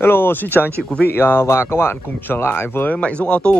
Hello, xin chào anh chị quý vị à, và các bạn cùng trở lại với Mạnh Dũng Auto.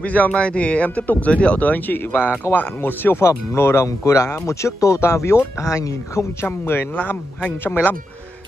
Video hôm nay thì em tiếp tục giới thiệu tới anh chị và các bạn một siêu phẩm nồi đồng cối đá Một chiếc Toyota Vios 2015-2015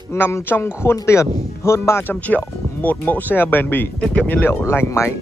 Nằm trong khuôn tiền hơn 300 triệu Một mẫu xe bền bỉ, tiết kiệm nhiên liệu, lành máy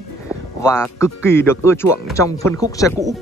Và cực kỳ được ưa chuộng trong phân khúc xe cũ.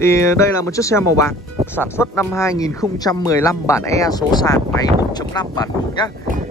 Thì đây là một chiếc xe màu bạc Sản xuất năm 2015 bản E số sàn máy 1.5 bản cục nhá.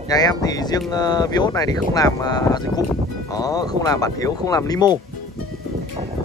Nhà em thì riêng uh, Vios này thì không làm uh, dịch vụ Đó, không làm bản thiếu, không làm limo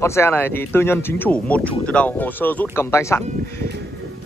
Con xe này thì tư nhân chính chủ, một chủ từ đầu, hồ sơ rút cầm tay sẵn.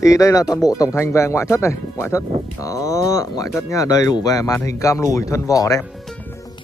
Thì đây là toàn bộ tổng thành về ngoại thất này Ngoại thất, đó, ngoại thất nhá Đầy đủ về màn hình cam lùi, thân vỏ đẹp.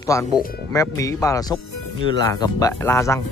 Toàn bộ mép mí ba là sốc cũng như là gầm bệ la răng.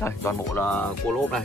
Đây, toàn bộ là cua lốp này.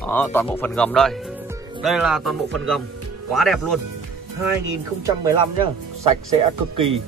Đó, toàn bộ phần gầm đây. Đây là toàn bộ phần gầm. Quá đẹp luôn. 2015 nhá. Sạch sẽ cực kỳ.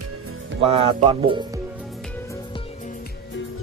Và toàn bộ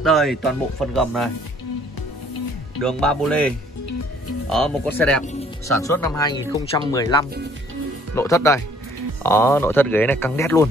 Đây toàn bộ phần gầm này. Đường ba bô lê. Đó một con xe đẹp. Sản xuất năm 2015 Nội thất đây. Đó nội thất ghế này căng đét luôn.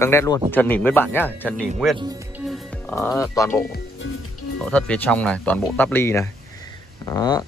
Căng đét luôn. Trần nỉ nguyên bản nhá. Trần nỉ nguyên. Đó toàn bộ Nội thất phía trong này. Toàn bộ tắp ly này. Đó.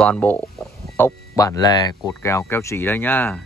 Toàn bộ ốc bản lề cột kèo keo chỉ đây nhá.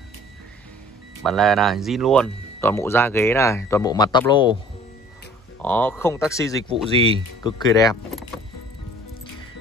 Bản lề này, zin luôn, Toàn bộ da ghế này, Toàn bộ mặt tắp lô. Đó, không taxi dịch vụ gì, Cực kỳ đẹp.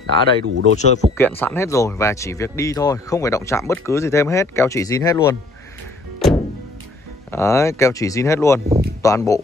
Đã đầy đủ đồ chơi phụ kiện sẵn hết rồi Và chỉ việc đi thôi, Không phải động chạm bất cứ gì thêm hết, Keo chỉ zin hết luôn. Đấy, keo chỉ zin hết luôn. Toàn bộ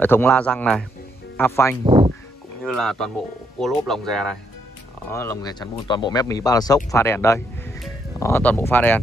hệ thống la răng này, A phanh, Cũng như là toàn bộ ô lốp lồng rè này đó, lồng rè chắn bùn toàn bộ mép mí ba là sốc pha đèn đây. Đó, toàn bộ pha đèn.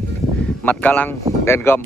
Mặt ca lăng đèn gầm.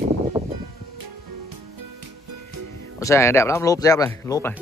Xe này đẹp lắm lốp dép này lốp này.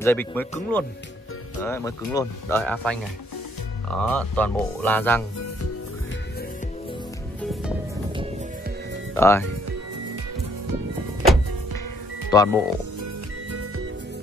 Dây bịch mới cứng luôn. Đấy mới cứng luôn. Đây a phanh này. Đó toàn bộ la răng. Đây. Toàn bộ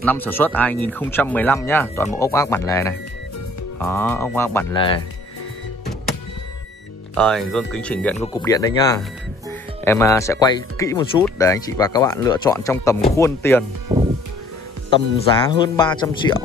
năm sản xuất 2015 nhá. Toàn bộ ốc ác bản lề này đó ông ác bản lề rồi, gương kính chỉnh điện của cục điện đây nhá. Em à, sẽ quay kỹ một chút để anh chị và các bạn lựa chọn trong tầm khuôn tiền. Tầm giá hơn 300 triệu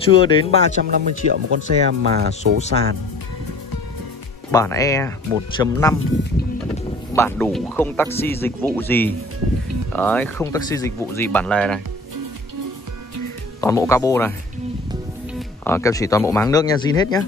Chưa đến 350 triệu một con xe mà số sàn. Bản E 1.5 Bản đủ không taxi dịch vụ gì. Đấy, không taxi dịch vụ gì bản lề này. Toàn bộ cabo này. Ờ, à, Keo chỉ toàn bộ máng nước nha, zin hết nhá.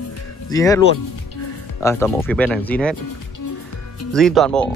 Zin hết luôn. À, toàn bộ phía bên này zin hết. Zin toàn bộ.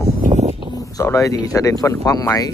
Sau đây thì sẽ đến phần khoang máy.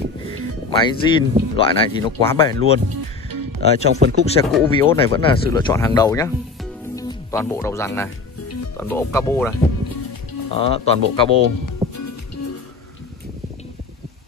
Máy zin loại này thì nó quá bền luôn. À, trong phân khúc xe cũ Vios này vẫn là sự lựa chọn hàng đầu nhá. Toàn bộ đầu răng này toàn bộ ốc cabo này. Đó, toàn bộ cabo.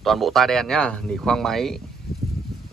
Toàn bộ tai đèn nhá nỉ khoang máy.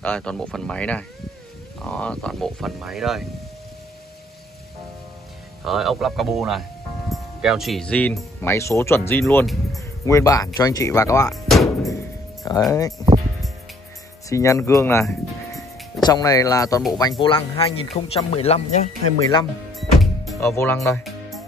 Đây toàn bộ phần máy này. Đó toàn bộ phần máy đây. Đấy, ốc lắp cabo này. Keo chỉ zin Máy số chuẩn zin luôn. Nguyên bản cho anh chị và các bạn. Đấy. Xi nhăn gương này. Trong này là toàn bộ vành vô lăng 2015 nhé 2015 Ở vô lăng đây.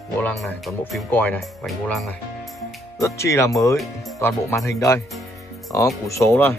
Vô lăng này Toàn bộ phím còi này Vành vô lăng này. Rất chi là mới Toàn bộ màn hình đây. Đó củ số đây.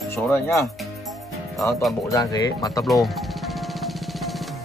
Củ số đây nhá. Đó toàn bộ da ghế Mặt tắp lô.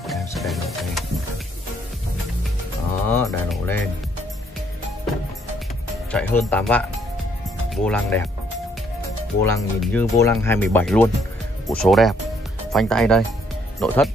Em sẽ đèn nổ đó đèn nổ lên. Chạy hơn 8 vạn. Vô lăng đẹp. Vô lăng nhìn như vô lăng 217 luôn. Của số đẹp. Phanh tay đây. Nội thất.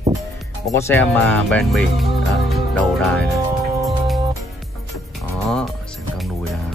Một con xe mà bền bỉ. Đầu đài này. Đó xem cam lùi nào.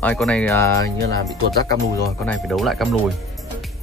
Ôi, con này à, như là bị tuột rác cam lùi rồi. Con này phải đấu lại cam lùi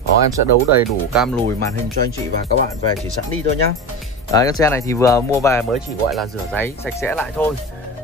đó em sẽ đấu đầy đủ cam lùi màn hình cho anh chị và các bạn về. Chỉ sẵn đi thôi nhá. Đấy, con xe này thì vừa mua về mới chỉ gọi là rửa giấy sạch sẽ lại thôi.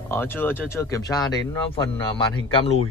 Đó, chưa chưa chưa kiểm tra đến phần à, màn hình cam lùi.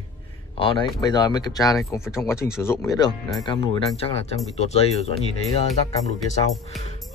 Đó đấy bây giờ mới kiểm tra đây cũng phải trong quá trình sử dụng biết được. Đấy cam lùi đang chắc là trang bị tuột dây rồi do nhìn thấy à, rắc cam lùi phía sau.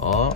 Đó.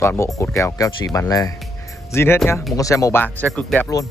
Toàn bộ cột kèo keo chỉ bàn lề. Zin hết nhá một con xe màu bạc xe cực đẹp luôn.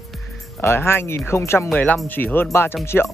Đấy, 2015 chỉ hơn 300 triệu.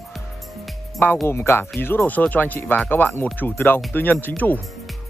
Bao gồm cả phí rút hồ sơ cho anh chị và các bạn một chủ từ đầu tư nhân chính chủ.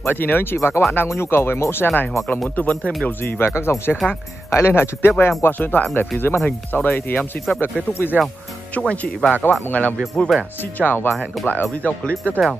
Vậy thì nếu anh chị và các bạn đang có nhu cầu về mẫu xe này hoặc là muốn tư vấn thêm điều gì về các dòng xe khác, hãy liên hệ trực tiếp với em qua số điện thoại em để phía dưới màn hình. Sau đây thì em xin phép được kết thúc video. Chúc anh chị và các bạn một ngày làm việc vui vẻ Xin chào và hẹn gặp lại ở video clip tiếp theo